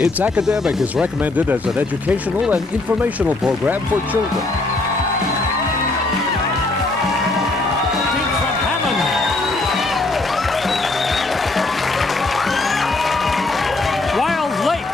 It's Academic is recommended as an educational and informational program for children. Deep from Hammond. Wilde Lake.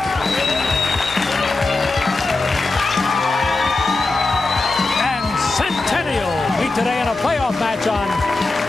And Centennial meet today in a playoff match on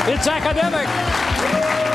It's Academic.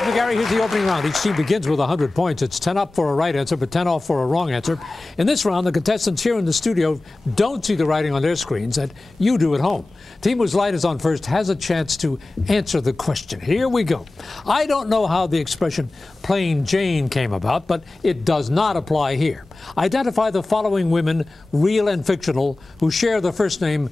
McGarry. Here's the opening round. Each team begins with 100 points. It's 10 up for a right answer, but 10 off for a wrong answer. In this round, the contestants here in the studio don't see the writing on their screens that you do at home. Team whose light is on first has a chance to answer the question. Here we go. I don't know how the expression plain Jane came about, but it does not apply here. Identify the following women, real and fictional, who share the first name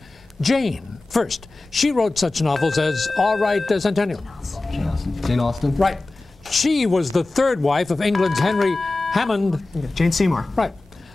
Jane. First, she wrote such novels as All Right uh, Centennial. Jane Austen. Jane Austen. Right. She was the third wife of England's Henry Hammond. Jane Seymour. Right.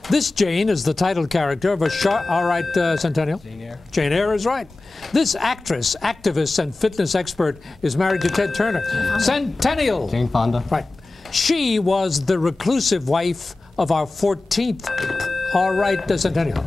This Jane is the title character of a sharp. All right, uh, Centennial. Jane Eyre. Jane Eyre is right. This actress, activist, and fitness expert is married to Ted Turner. Centennial. Jane Fonda. Right. She was the reclusive wife of our 14th. All right, uh, Centennial.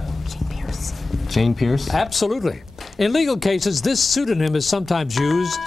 Jane Pierce. Absolutely. In legal cases, this pseudonym is sometimes used.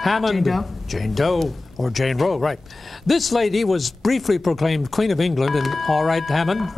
Hammond. Jane Doe? Jane Doe or Jane Roe, right. This lady was briefly proclaimed Queen of England in All Right, Hammond.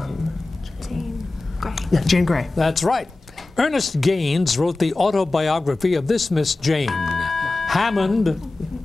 Jane Grey. Yeah, Jane Grey. That's right. Ernest Gaines wrote the autobiography of this Miss Jane. Hammond.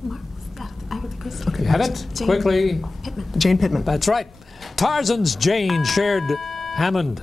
Mark, Steph, Agatha Christie. You have it? Jane Quickly. Pittman. Jane Pittman. That's right. Tarzan's Jane shared Hammond.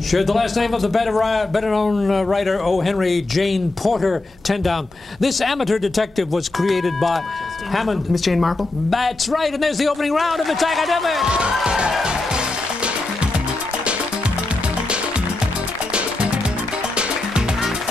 Shared the last name of the better, better known uh, writer O. Henry Jane Porter, 10 down. This amateur detective was created by Hammond. Miss Jane Marple. That's right, and there's the opening round of It's Academic.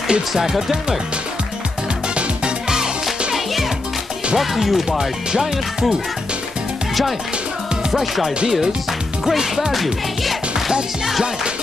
It's Academic. Brought to you by Giant Food. Giant. Fresh ideas, great value. That's Giant.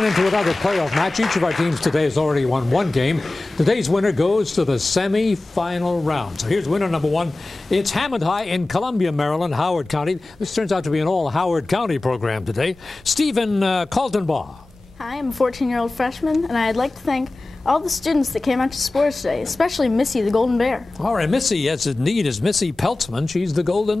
Into another playoff match. Each of our teams today has already won one game. Today's winner goes to the semi-final round. So here's winner number one. It's Hammond High in Columbia, Maryland, Howard County. This turns out to be an all Howard County program today. Stephen uh, Kaltenbaugh. Hi, I'm a 14-year-old freshman, and I'd like to thank all the students that came out to sports today, especially Missy the Golden Bear. All right, Missy, as indeed is Missy Peltzman. She's the Golden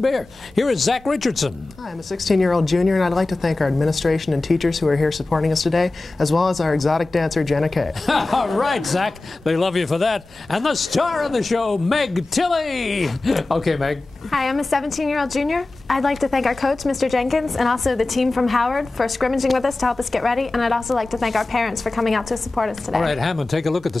Bear. Here is Zach Richardson. Hi, I'm a 16-year-old junior, and I'd like to thank our administration and teachers who are here supporting us today, as well as our exotic dancer, Jenna Kay. All right, Zach. They love you for that. And the star of the show, Meg Tilley. Okay, Meg. Hi, I'm a 17-year-old junior. I'd like to thank our coach, Mr. Jenkins, and also the team from Howard for scrimmaging with us to help us get ready. And I'd also like to thank our parents for coming out to support us today. All right, Hammond, take a look at the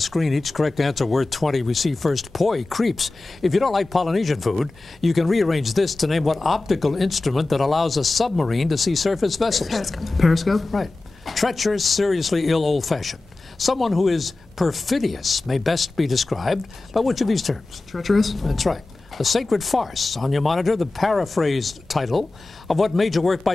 screen. Each correct answer worth 20. We see first poi, creeps. If you don't like Polynesian food, you can rearrange this to name what optical instrument that allows a submarine to see surface vessels. Periscope. Right. Treacherous, seriously ill, old fashioned. Someone who is perfidious may best be described by which of these terms? Treacherous. That's right. The Sacred Farce. On your monitor, the paraphrased title of what major work by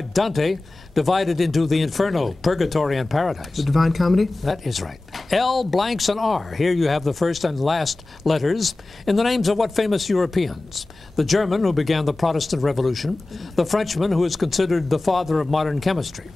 Dante divided into the Inferno, Purgatory, and Paradise. The Divine Comedy. That is right. L blanks and R. Here you have the first and last letters in the names of what famous Europeans? The German who began the Protestant Revolution, the Frenchman who is considered the father of modern chemistry.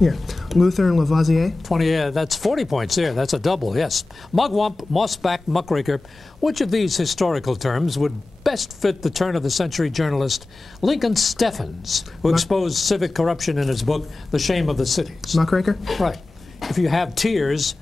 Yeah. Luther and Lavoisier. 20, uh, that's 40 points there. That's a double, yes. Mugwump, mossback, muckraker. Which of these historical terms would best fit the turn of the century journalist Lincoln Steffens, who Muck- exposed civic corruption in his book, The Shame of the Cities? Muckraker. Right. If you have tears,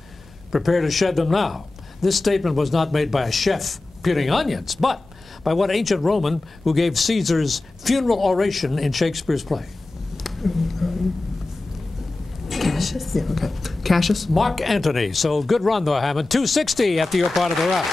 prepare to shed them now. This statement was not made by a chef peeling onions, but by what ancient Roman who gave Caesar's funeral oration in Shakespeare's play? Yeah, okay. Cassius. Mark Antony. So good run, though, Hammond. 260 after your part of the round.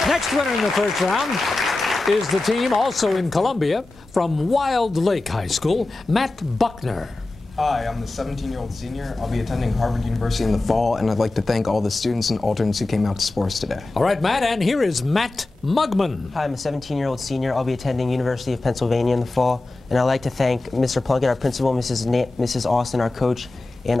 Next winner in the first round is the team also in Columbia from Wilde Lake High School, Matt Buckner. Hi, I'm the 17-year-old senior. I'll be attending Harvard University in the fall, and I'd like to thank all the students and alternates who came out to sports today. All right, Matt, and here is Matt Mugman. Hi, I'm a 17-year-old senior. I'll be attending University of Pennsylvania in the fall, and I'd like to thank Mr. Plunkett, our principal, Mrs. Na- Mrs. Austin, our coach, and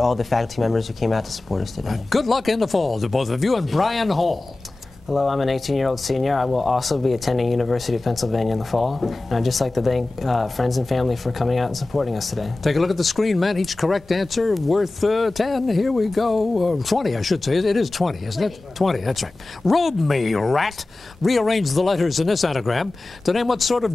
all the faculty members who came out to support us today. Good luck in the fall to both of you and Brian Hall. Hello, I'm an 18-year-old senior. I will also be attending University of Pennsylvania in the fall. And I'd just like to thank uh, friends and family for coming out and supporting us today. Take a look at the screen, Matt. Each correct answer worth uh, 10. Here we go. Uh, 20, I should say. It is 20, isn't it? 20, that's right. Robe me, rat. Rearrange the letters in this anagram to name what sort of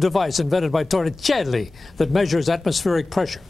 device invented by Torricelli that measures atmospheric pressure.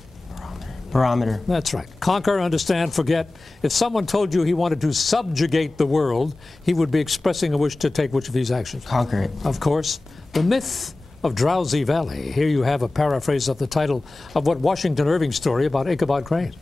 Barometer. That's right. Conquer, understand, forget. If someone told you he wanted to subjugate the world, he would be expressing a wish to take which of these actions? Conquer it. Of course. The myth of Drowsy Valley. Here you have a paraphrase of the title of what Washington Irving's story about Ichabod Crane.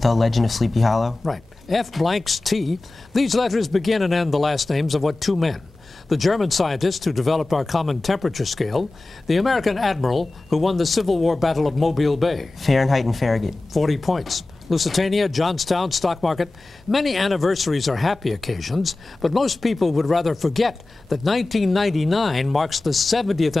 The Legend of Sleepy Hollow. Right. F blanks T. These letters begin and end the last names of what two men? The German scientist who developed our common temperature scale, the American admiral who won the Civil War Battle of Mobile Bay. Fahrenheit and Farragut. 40 points. Lusitania, Johnstown, stock market. Many anniversaries are happy occasions, but most people would rather forget that 1999 marks the 70th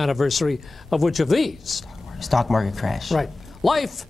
anniversary of which of these? Stock market crash. Right. Life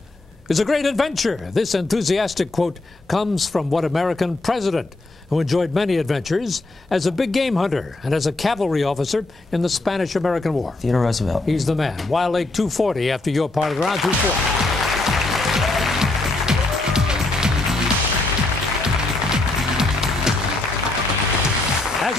is a great adventure. This enthusiastic quote comes from what American president who enjoyed many adventures as a big game hunter and as a cavalry officer in the Spanish American War. Theodore Roosevelt. He's the man. Wilde Lake 240 after your part of the round 240.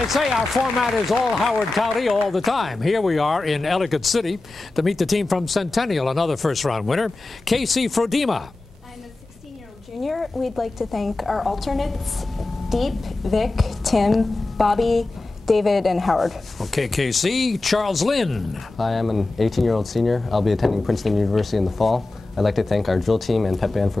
As I say, our format is all Howard County all the time. Here we are in Ellicott City to meet the team from Centennial, another first round winner, Casey Frodema. I'm a 16 year old junior. We'd like to thank our alternates Deep, Vic, Tim, Bobby, David, and Howard. Okay, Casey. Charles Lynn. I'm an 18-year-old senior. I'll be attending Princeton University in the fall. I'd like to thank our drill team and pep band for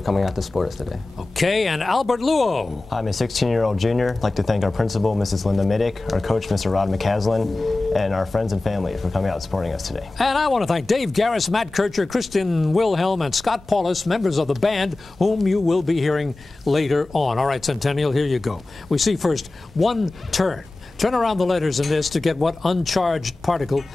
coming out to support us today. Okay, and Albert Luo. I'm a 16-year-old junior. I'd like to thank our principal, Mrs. Linda Middick, our coach, Mr. Rod McCaslin, and our friends and family for coming out and supporting us today. And I want to thank Dave Garris, Matt Kircher, Kristen Wilhelm, and Scott Paulus, members of the band, whom you will be hearing later on. All right, Centennial, here you go. We see first one turn. Turn around the letters in this to get what uncharged particle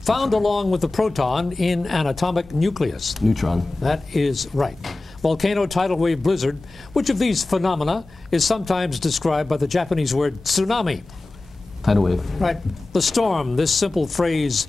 found along with the proton in an atomic nucleus. Neutron. That is right. Volcano, tidal wave, blizzard. Which of these phenomena is sometimes described by the Japanese word tsunami? Tidal wave. Right. The storm. This simple phrase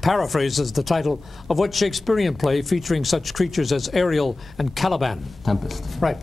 paraphrases the title of what Shakespearean play featuring such creatures as Ariel and Caliban? Tempest. Right.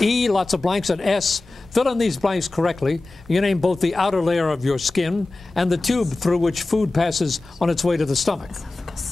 E, lots of blanks, and S. Fill in these blanks correctly. You name both the outer layer of your skin and the tube through which food passes on its way to the stomach.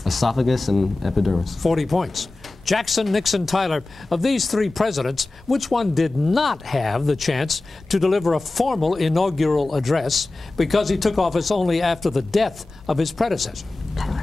Esophagus and epidermis. 40 points. Jackson, Nixon, Tyler. Of these three presidents, which one did not have the chance to deliver a formal inaugural address because he took office only after the death of his predecessor? Tyler.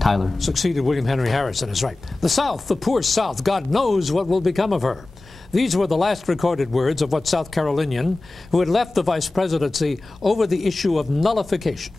Tyler. Succeeded William Henry Harrison, is right. The South, the poor South, God knows what will become of her. These were the last recorded words of what South Carolinian who had left the vice presidency over the issue of nullification.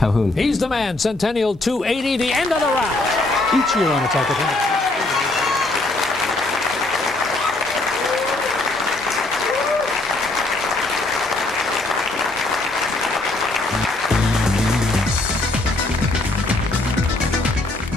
Calhoun. He's the man, Centennial 280, the end of the round. Each year on Attack Attack.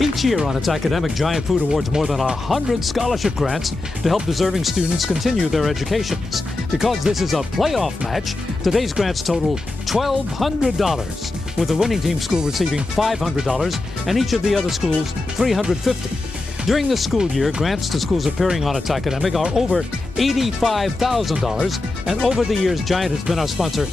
Each year on It's Academic Giant Food awards more than 100 scholarship grants to help deserving students continue their educations. Because this is a playoff match, today's grants total $1,200, with the winning team school receiving $500 and each of the other schools $350. During the school year, grants to schools appearing on It's Academic are over $85,000, and over the years Giant has been our sponsor.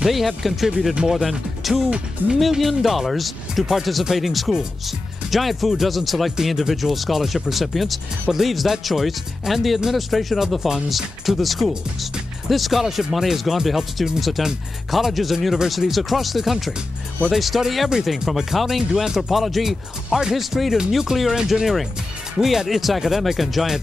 They have contributed more than $2 million to participating schools. Giant Food doesn't select the individual scholarship recipients, but leaves that choice and the administration of the funds to the schools. This scholarship money has gone to help students attend colleges and universities across the country, where they study everything from accounting to anthropology, art history to nuclear engineering. We at It's Academic and Giant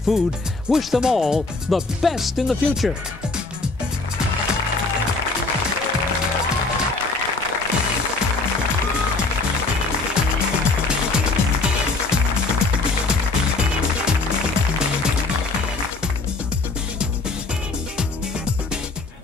Food wish them all the best in the future.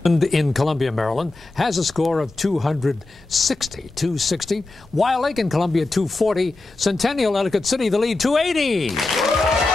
In Columbia, Maryland, has a score of 260. 260. Wilde Lake in Columbia, 240. Centennial, Ellicott City, the lead, 280.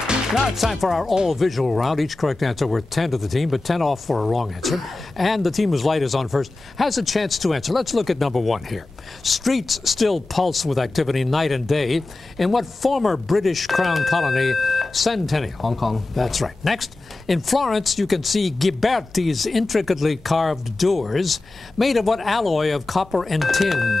Now it's time for our all visual round. Each correct answer worth 10 to the team, but 10 off for a wrong answer. And the team whose light is on first has a chance to answer. Let's look at number one here. Streets still pulse with activity night and day in what former British crown colony, Centennial? Hong Kong. That's right. Next, in Florence, you can see Ghiberti's intricately carved doors made of what alloy of copper and tin?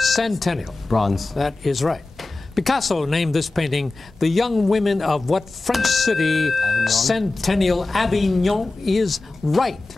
Centennial. Bronze. That is right. Picasso named this painting The Young Women of what French city? Centennial Avignon is right.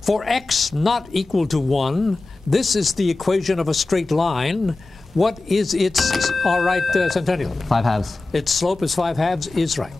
For x not equal to 1, this is the equation of a straight line. What is its, all right, uh, Centennial? Five halves. Its slope is 5 halves is right.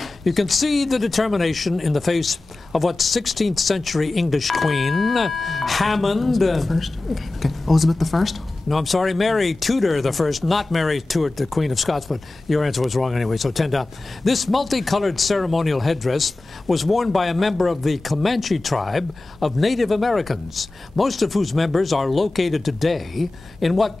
You can see the determination in the face of what 16th century English queen, Hammond. uh, First? Okay. Elizabeth the First? No, I'm sorry, Mary Tudor the first, not Mary Tudor, the Queen of Scots, but your answer was wrong anyway, so 10 down. This multicolored ceremonial headdress was worn by a member of the Comanche tribe of Native Americans, most of whose members are located today in what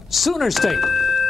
Sooner State?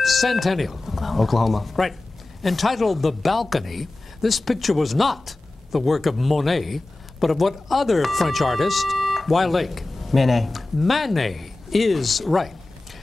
Centennial. Oklahoma. Right. Entitled The Balcony, this picture was not the work of Monet, but of what other French artist? Wilde Lake. Manet. Manet is right.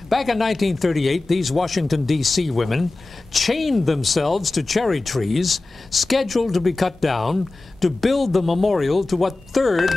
Back in 1938, these Washington, D.C. women chained themselves to cherry trees scheduled to be cut down to build the memorial to what third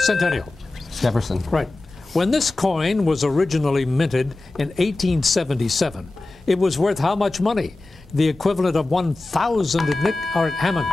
centennial? Jefferson. Right. When this coin was originally minted in 1877, it was worth how much money? The equivalent of 1,000 Nick or Hammond.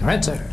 Your answer.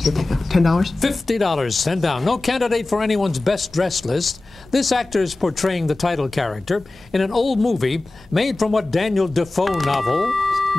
Ten dollars? $50, send down. No candidate for anyone's best dressed list. This actor is portraying the title character in an old movie made from what Daniel Defoe novel,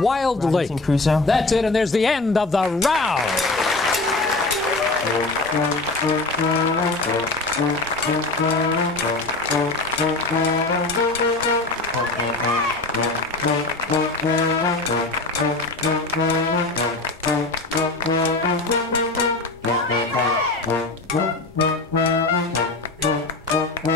Wilde Lake. Crusoe. That's it, and there's the end of the round.